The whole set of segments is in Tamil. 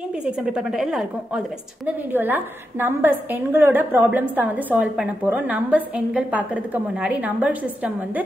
டிஎன்பிசி எக்ஸாம் ப்ரிப்பேர் பண்ணுற எல்லாருக்கும் ஆல் தி பெஸ்ட் இந்த வீடியோவில் நம்பர்ஸ் எண்களோட ப்ராப்ளம்ஸ் தான் வந்து சால்வ் பண்ண போகிறோம் நம்பர்ஸ் எண்கள் பார்க்கறதுக்கு முன்னாடி நம்பர் சிஸ்டம் வந்து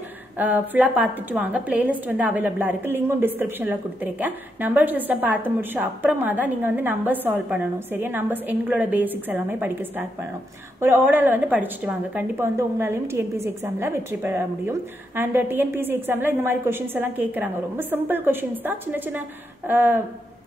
ஃபுல்லாக பார்த்துட்டு வாங்க. பிளேலிஸ்ட் வந்து அவைலபிளாக இருக்குது லிங்கும் டிஸ்கிரிப்ஷனில் கொடுத்துருக்கேன். நம்பர் சிஸ்டம் பார்த்து முடிச்ச அப்புறமா தான் நீங்கள் வந்து நம்பர்ஸ் சால்வ் பண்ணணும் சரியா? நம்பர்ஸ் எண்களோட பேசிக்ஸ் எல்லாமே படிக்க ஸ்டார்ட் பண்ணணும். ஒரு ஆர்டரில் வந்து படிச்சுட்டு வாங்க. கண்டிப்பாக வந்து உங்களாலையும் டிஎன்பிஎஸ்சி எக்ஸாமில் வெற்றி பெற முடியும். அண்ட் டிஎன்பிஎஸ்சி எக்ஸாமில் இந்த மாதிரி கொஷின்ஸ் எல்லாம் கேட்குறாங்க ரொம்ப சிம்பிள் கொஷின்ஸ் தான். சின்ன சின்ன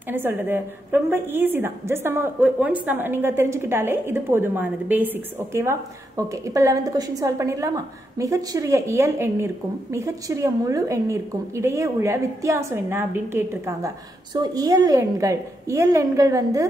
என்ன சொல்றது? ரொம்ப ஈஸி தான். ஜஸ்ட் நம்ம ஒன்ஸ் நம்ம நீங்க தெரிஞ்சுக்கிட்டாலே இது போதுமானது பேசிக்ஸ் ஓகேவா ஓகே இப்போ லெவன்த் கொஸ்டின் சால்வ் பண்ணிடலாமா? மிகச்சிறிய இயல் எண்ணிற்கும் மிகச்சிறிய முழு எண்ணிற்கும் இடையே உள்ள வித்தியாசம் என்ன அப்படின்னு கேட்டிருக்காங்க. ஸோ இயல் எண்கள். இயல் எண்கள் வந்து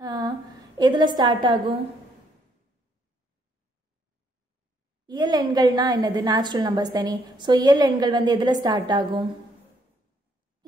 எதில் எதுல ஸ்டார்ட் ஆகும்? இயல் எண்கள்னா என்னது? நேச்சுரல் நம்பர்ஸ் தானே. ஸோ இயல் எண்கள் வந்து எதுல ஸ்டார்ட் ஆகும்?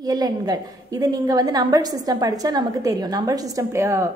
இயல் எண்கள். இது நீங்கள் வந்து நம்பர் சிஸ்டம் படித்தா நமக்கு தெரியும். நம்பர் சிஸ்டம்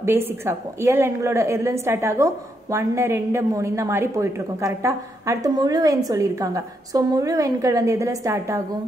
பேசிக்ஸ் ஆகும். இயல் எண்களோட எதுலேருந்து ஸ்டார்ட் ஆகும்? ஒன்று ரெண்டு மூணு இந்த மாதிரி போயிட்டுருக்கும் கரெக்டாக அடுத்து முழு எண் சொல்லியிருக்காங்க. ஸோ முழு எண்கள் வந்து எதில் ஸ்டார்ட் ஆகும்?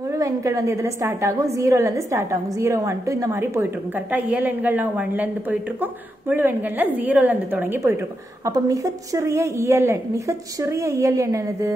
முழு எண்கள் வந்து எதில் ஸ்டார்ட் ஆகும்? ஜீரோலேருந்து ஸ்டார்ட் ஆகும். ஜீரோ ஒன் டூ இந்த மாதிரி போயிட்டுருக்கும் கரெக்டாக இயல் எண்கள்லாம் ஒன்லேருந்து போயிட்டுருக்கும் முழு எண்கள்ல ஜீரோலேருந்து தொடங்கி போயிட்டுருக்கும் அப்போ மிகச்சிறிய இயல் எண் மிகச்சிறிய இயல் எண் என்னது?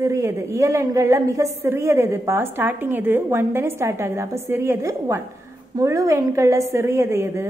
சிறியது. இயல் எண்கள்ல மிக சிறியது எதுப்பா? ஸ்டார்டிங் எது? ஒன் தானே ஸ்டார்ட் ஆகுது. அப்ப சிறியது ஒன் முழு எண்கள்ல சிறியது எது?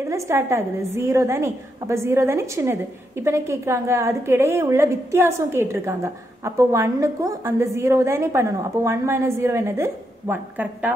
எதுல ஸ்டார்ட் ஆகுது? ஜீரோ தானே. அப்ப ஜீரோ தானே சின்னது. இப்ப என்ன கேட்குறாங்க அதுக்கு இடையே உள்ள வித்தியாசம் கேட்டிருக்காங்க. அப்போ ஒன்னுக்கும் அந்த ஜீரோ தானே பண்ணணும். அப்போ ஒன் மைனஸ் ஜீரோ என்னது? ஒன் கரெக்டா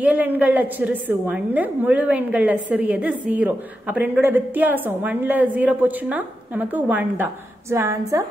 இயல் எண்கள்ல சிறுசு ஒன்னு முழு எண்கள்ல சிறியது ஜீரோ அப்ப ரெண்டோட வித்தியாசம். ஒன்ல ஜீரோ போச்சுன்னா நமக்கு ஒன் தான். ஸோ ஆன்சர்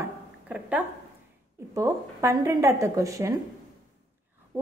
ஒன் கரெக்டா இப்போ பன்னிரெண்டாவது கொஸ்டின்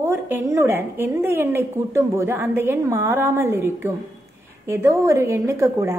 ஓர் எண்ணுடன் எந்த எண்ணை கூட்டும் போது அந்த எண் மாறாமல் இருக்கும்? ஏதோ ஒரு எண்ணுக்கு கூட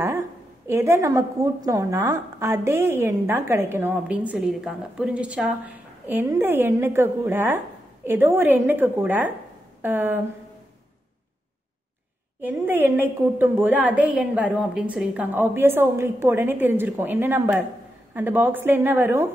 எதை நம்ம கூட்டினோம்னா அதே எண் தான் கிடைக்கணும் அப்படின்னு சொல்லியிருக்காங்க. புரிஞ்சுச்சா? எந்த எண்ணுக்கு கூட ஏதோ ஒரு எண்ணுக்கு கூட எந்த எண்ணை கூட்டும் போது அதே எண் வரும் அப்படின்னு சொல்லியிருக்காங்க. ஆப்வியஸா உங்களுக்கு இப்போ உடனே தெரிஞ்சிருக்கும். என்ன நம்பர் அந்த பாக்ஸ்ல என்ன வரும்?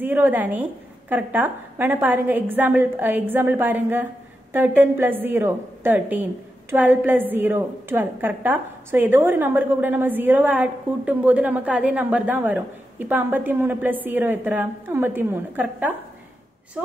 ஜீரோ தானே கரெக்டாக வேணா பாருங்க எக்ஸாம்பிள் எக்ஸாம்பிள் பாருங்கள் thirteen plus zero thirteen twelve plus zero twelve கரெக்டாக ஸோ ஏதோ ஒரு நம்பருக்கு கூட நம்ம ஜீரோவை ஆட் கூட்டும் போது நமக்கு அதே நம்பர் தான் வரும். இப்போ ஐம்பத்தி மூணு ப்ளஸ் ஜீரோ எத்தனை? ஐம்பத்தி மூணு கரெக்டாக ஸோ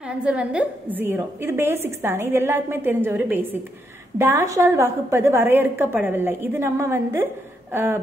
ஆன்சர் வந்து ஜீரோ இது பேசிக்ஸ் தானே. இது எல்லாருக்குமே தெரிஞ்ச ஒரு பேசிக் டேஷால் வகுப்பது வரையறுக்கப்படவில்லை. இது நம்ம வந்து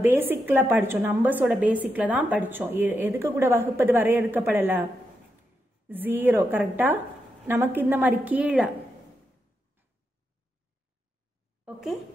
பேசிக்ல படிச்சோம். நம்பர்ஸோட பேசிக்ல தான் படிச்சோம். எ- எதுக்கு கூட வகுப்பது வரையறுக்கப்படல? ஜீரோ கரெக்டா நமக்கு இந்த மாதிரி கீழே. ஓகே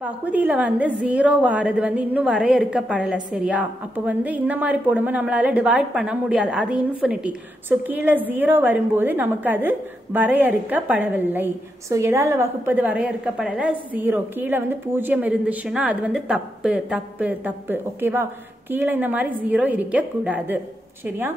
பகுதியில் வந்து ஜீரோ வாரது வந்து இன்னும் வரையறுக்கப்படலை சரியா? அப்போ வந்து இந்த மாதிரி போடும்போது நம்மளால் டிவைட் பண்ண முடியாது. அது இன்ஃபினிட்டி ஸோ கீழே ஜீரோ வரும்போது நமக்கு அது வரையறுக்கப்படவில்லை. ஸோ எதால் வகுப்பது வரையறுக்கப்படலை? ஜீரோ கீழே வந்து பூஜ்ஜியம் இருந்துச்சுன்னா அது வந்து தப்பு தப்பு தப்பு. ஓகேவா கீழே இந்த மாதிரி ஜீரோ இருக்கக்கூடாது. சரியா?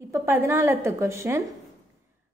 இப்போ பதினாலாவது கொஷின்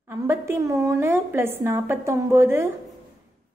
ஐம்பத்தி மூணு ப்ளஸ் நாற்பத்தொம்போது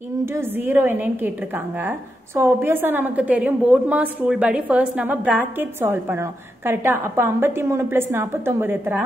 இன்டு ஜீரோ என்னன்னு கேட்டிருக்காங்க. ஸோ ஆப்வியஸாக நமக்கு தெரியும் போர்ட் மாஸ் ரூல் படி ஃபர்ஸ்ட் நம்ம பிராக்கெட் சால்வ் பண்ணணும். கரெக்டாக அப்போ ஐம்பத்தி மூணு ப்ளஸ் நாற்பத்தொம்போது எத்தனை?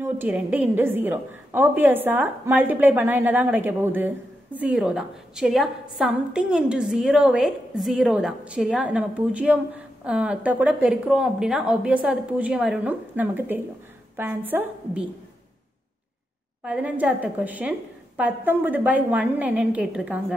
நூற்றி ரெண்டு இன்டு ஜீரோ ஆப்வியஸாக மல்டிப்ளை பண்ணால் என்ன தான் கிடைக்க போகுது? ஜீரோ தான். சரியா? சம்திங் இன்டு ஜீரோவே ஜீரோ தான். சரியா? நம்ம பூஜ்ஜியம் கூட பெருக்கிறோம் அப்படின்னா ஆப்வியஸாக அது பூஜ்ஜியம் வரணும் நமக்கு தெரியும். ஆன்சர் பி பதினஞ்சாவது கொஸ்டின் பத்தொன்பது பை ஒன் என்னன்னு கேட்டிருக்காங்க.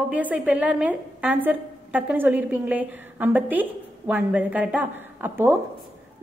ஆப்வியஸாக இப்போ எல்லாருமே ஆன்சர் டக்குன்னு சொல்லியிருப்பீங்களே. ஐம்பத்தி ஒன்பது கரெக்டா அப்போது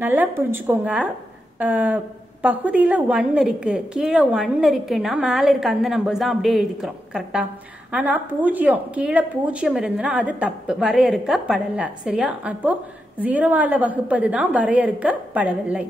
நல்லா புரிஞ்சுக்கோங்க. பகுதியில் ஒன் இருக்கு கீழே ஒன் இருக்குன்னா மேலே இருக்க அந்த நம்பர்ஸ் தான் அப்படியே எழுதிக்கிறோம் கரெக்டா ஆனால் பூஜ்ஜியம் கீழே பூஜ்ஜியம் இருந்ததுன்னா அது தப்பு வரையறுக்கப்படலை சரியா? அப்போ ஜீரோவால் வகுப்பது தான் வரையறுக்கப்படவில்லை.